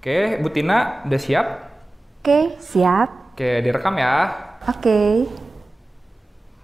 Oke, Bu Tina udah siap? Oke, siap. Oke, direkam ya. Oke.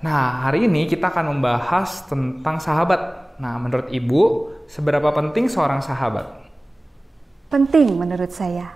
Nah, hari ini kita akan membahas tentang sahabat. Nah, menurut Ibu, seberapa penting seorang sahabat? Penting menurut saya.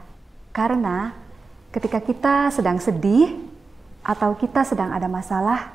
Karena ketika kita sedang sedih atau kita sedang ada masalah,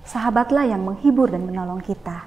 sahabatlah yang menghibur dan menolong kita.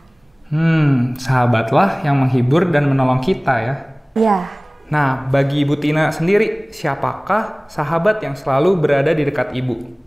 Hmm, sahabatlah yang menghibur dan menolong kita ya. Ya, Nah, bagi Ibu Tina sendiri, siapakah sahabat yang selalu berada di dekat Ibu?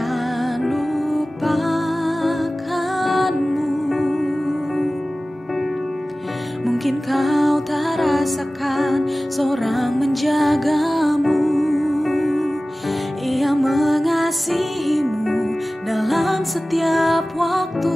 mengasihimu dalam setiap waktu.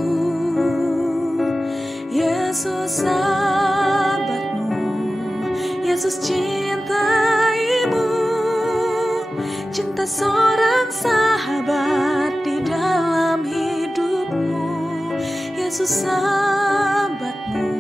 Yesus sahabatmu. Yesus cintaimu. Cinta seorang sahabat di dalam hidupmu. Yesus sahabatmu.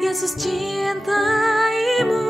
Yesus cintaimu.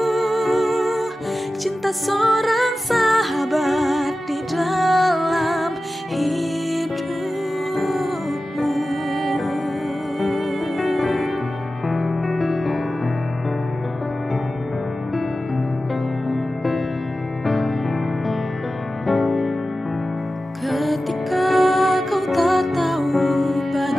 Cinta seorang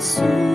Yesus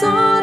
Cinta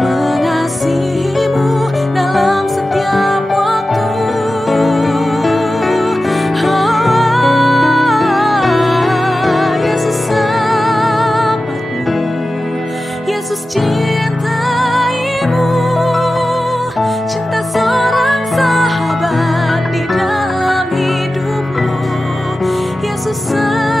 Yesus sahabatmu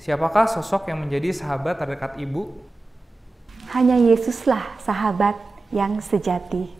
Siapakah sosok yang menjadi sahabat terdekat ibu? Hanya Yesuslah sahabat yang sejati.